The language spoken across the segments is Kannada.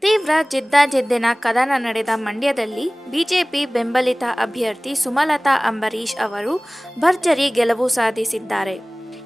ತೀವ್ರ ಜಿದ್ದಾಜಿದ್ದಿನ ಕದನ ನಡೆದ ಮಂಡ್ಯದಲ್ಲಿ ಬಿಜೆಪಿ ಬೆಂಬಲಿತ ಅಭ್ಯರ್ಥಿ ಸುಮಲತಾ ಅಂಬರೀಶ್ ಅವರು ಭರ್ಜರಿ ಗೆಲುವು ಸಾಧಿಸಿದ್ದಾರೆ.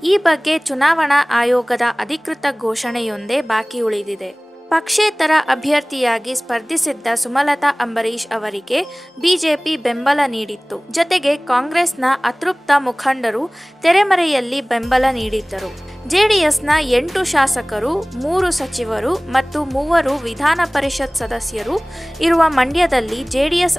ಈ ಬಗ್ಗೆ ಚುನಾವಣಾ ಆಯೋಗದ ಅಧಿಕೃತ ಘೋಷಣೆಯೊಂದೇ ಬಾಕಿ ಉಳಿದಿದೆ. ಪಕ್ಷೇತರ ಅಭ್ಯರ್ಥಿಯಾಗಿ ಸ್ಪರ್ಧಿಸಿದ್ದ ಸುಮಲತಾ ಅಂಬರೀಶ್ ಅವರಿಗೆ ಬಿಜೆಪಿ ಬೆಂಬಲ ನೀಡಿತ್ತು. ಜೊತೆಗೆ ಕಾಂಗ್ರೆಸ್ನ ಅತೃಪ್ತ ಮುಖಂಡರು ತೆರೆಮರೆಯಲ್ಲಿ ಬೆಂಬಲ ನೀಡಿದ್ದರು. ಜೆಡಿಎಸ್ನ ಎಂಟು ಶಾಸಕರು, ಮೂರು ಸಚಿವರು ಮತ್ತು ಮೂವರು ವಿಧಾನ ಪರಿಷತ್ ಸದಸ್ಯರು ಇರುವ ಮಂಡ್ಯದಲ್ಲಿ ಜೆಡಿಎಸ್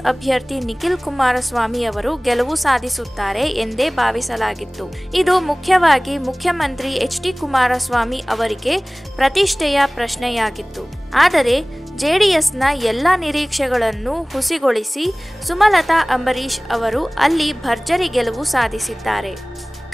ಅಭ್ಯರ್ಥಿ ನಿಖಿಲ್ ಕುಮಾರಸ್ವಾಮಿ ಅವರು ಗೆಲುವು ಸಾಧಿಸುತ್ತಾರೆ ಎಂದೇ ಭಾವಿಸಲಾಗಿತ್ತು. ಇದು ಮುಖ್ಯವಾಗಿ ಮುಖ್ಯಮಂತ್ರಿ ಎಚ್ ಡಿ ಕುಮಾರಸ್ವಾಮಿ ಅವರಿಗೆ ಪ್ರತಿಷ್ಠೆಯ ಪ್ರಶ್ನೆಯಾಗಿತ್ತು. ಆದರೆ ಜೆಡಿಎಸ್ನ ಎಲ್ಲ ನಿರೀಕ್ಷೆಗಳನ್ನು ಹುಸಿಗೊಳಿಸಿ ಸುಮಲತಾ ಅಂಬರೀಶ್ ಅವರು ಅಲ್ಲಿ ಭರ್ಜರಿ ಗೆಲುವು ಸಾಧಿಸಿದ್ದಾರೆ.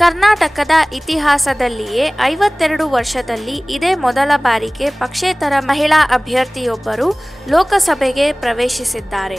ಕರ್ನಾಟಕದ ಇತಿಹಾಸದಲ್ಲಿಯೇ ಐವತ್ತೆರಡು ವರ್ಷದಲ್ಲಿ ಇದೇ ಮೊದಲ ಬಾರಿಗೆ ಪಕ್ಷೇತರ ಮಹಿಳಾ ಅಭ್ಯರ್ಥಿಯೊಬ್ಬರು ಲೋಕಸಭೆಗೆ ಪ್ರವೇಶಿಸಿದ್ದಾರೆ.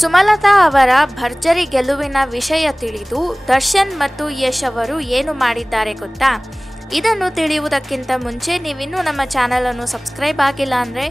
ಸುಮಲತಾ ಅವರ ಭರ್ಜರಿ ಗೆಲುವಿನ ವಿಷಯ ತಿಳಿದು ದರ್ಶನ್ ಮತ್ತು ಯಶ್ ಅವರು ಏನು ಮಾಡಿದ್ದಾರೆ ಗೊತ್ತಾ? ಇದನ್ನು ತಿಳಿಯುವುದಕ್ಕಿಂತ ಮುಂಚೆ ನೀವಿನ್ನೂ ನಮ್ಮ ಚಾನಲನ್ನು ಸಬ್ಸ್ಕ್ರೈಬ್ ಆಗಿಲ್ಲ ಅಂದರೆ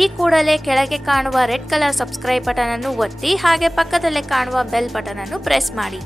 ಈ ಕೂಡಲೇ ಕೆಳಗೆ ಕಾಣುವ ರೆಡ್ ಕಲರ್ ಸಬ್ಸ್ಕ್ರೈಬ್ ಬಟನನ್ನು ಒತ್ತಿ ಹಾಗೆ ಪಕ್ಕದಲ್ಲೇ ಕಾಣುವ ಬೆಲ್ ಬಟನನ್ನು ಪ್ರೆಸ್ ಮಾಡಿ.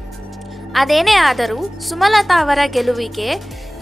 ಅದೇನೇ ಆದರೂ ಸುಮಲತಾ ಅವರ ಗೆಲುವಿಗೆ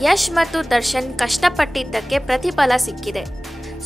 ಯಶ್ ಮತ್ತು ದರ್ಶನ್ ಕಷ್ಟಪಟ್ಟಿದ್ದಕ್ಕೆ ಪ್ರತಿಫಲ ಸಿಕ್ಕಿದೆ.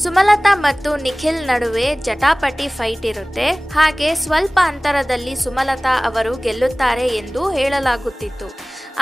ಸುಮಲತಾ ಮತ್ತು ನಿಖಿಲ್ ನಡುವೆ ಜಟಾಪಟಿ ಫೈಟ್ ಇರುತ್ತೆ. ಹಾಗೆ ಸ್ವಲ್ಪ ಅಂತರದಲ್ಲಿ ಸುಮಲತಾ ಅವರು ಗೆಲ್ಲುತ್ತಾರೆ ಎಂದು ಹೇಳಲಾಗುತ್ತಿತ್ತು.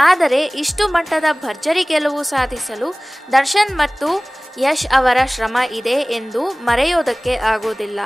ಆದರೆ ಇಷ್ಟು ಮಟ್ಟದ ಭರ್ಜರಿ ಗೆಲುವು ಸಾಧಿಸಲು ದರ್ಶನ್ ಮತ್ತು ಯಶ್ ಅವರ ಶ್ರಮ ಇದೆ ಎಂದು ಮರೆಯೋದಕ್ಕೆ ಆಗೋದಿಲ್ಲ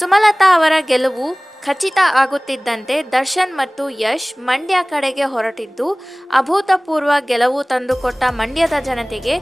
ಸುಮಲತಾ ಅವರ ಗೆಲುವು ಖಚಿತ ಆಗುತ್ತಿದ್ದಂತೆ ದರ್ಶನ್ ಮತ್ತು ಯಶ್ ಮಂಡ್ಯ ಕಡೆಗೆ ಹೊರಟಿದ್ದು, ಅಭೂತಪೂರ್ವ ಗೆಲುವು ತಂದುಕೊಟ್ಟ ಮಂಡ್ಯದ ಜನತೆಗೆ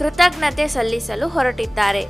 ಕೃತಜ್ಞತೆ ಸಲ್ಲಿಸಲು ಹೊರಟಿದ್ದಾರೆ.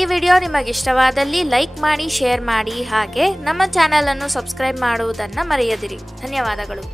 ಈ ವಿಡಿಯೋ ನಿಮಗಿಷ್ಟವಾದಲ್ಲಿ ಲೈಕ್ ಮಾಡಿ, ಶೇರ್ ಮಾಡಿ, ಹಾಗೆ ನಮ್ಮ ಚಾನಲನ್ನು ಸಬ್ಸ್ಕ್ರೈಬ್ ಮಾಡುವುದನ್ನು ಮರೆಯದಿರಿ. ಧನ್ಯವಾದಗಳು.